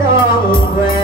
đón về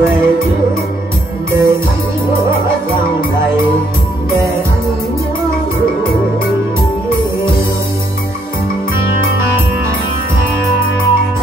về trước, để anh nhớ chào đầy, để anh nhớ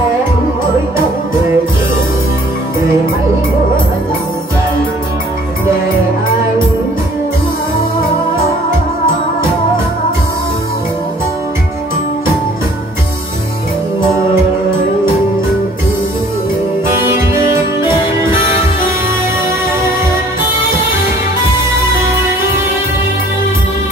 em ơi đông về trước, để anh nhớ